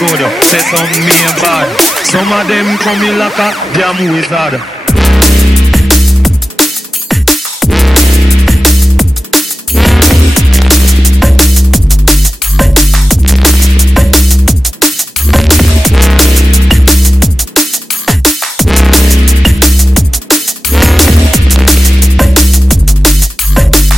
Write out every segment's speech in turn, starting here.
good, say some me bad. Some of them come in like a damn wizard.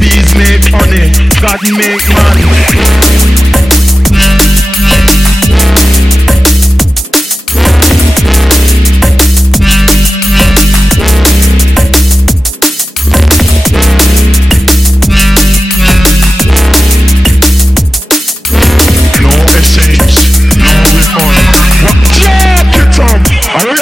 Bees make honey, God make man.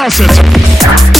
I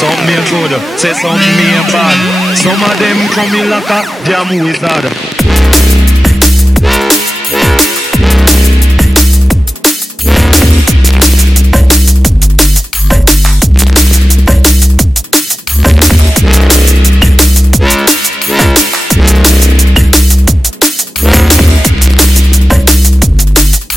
Some me good, say some me bad. Some of them come in like a damn wizard.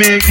Make?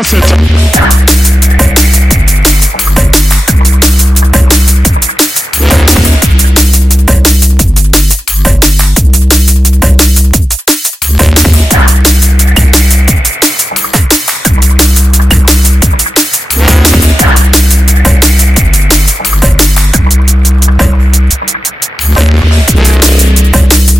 Jack it up!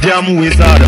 Damn wizard.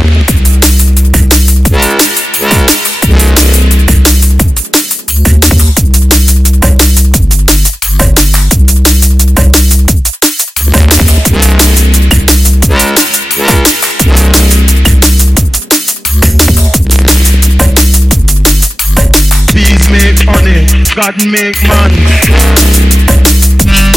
God make man.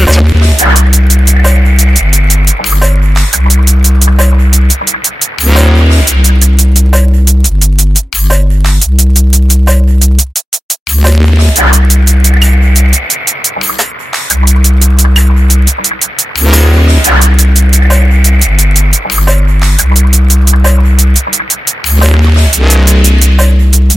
I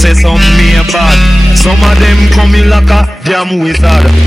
say some me bad. Some of them come in like a damn wizard.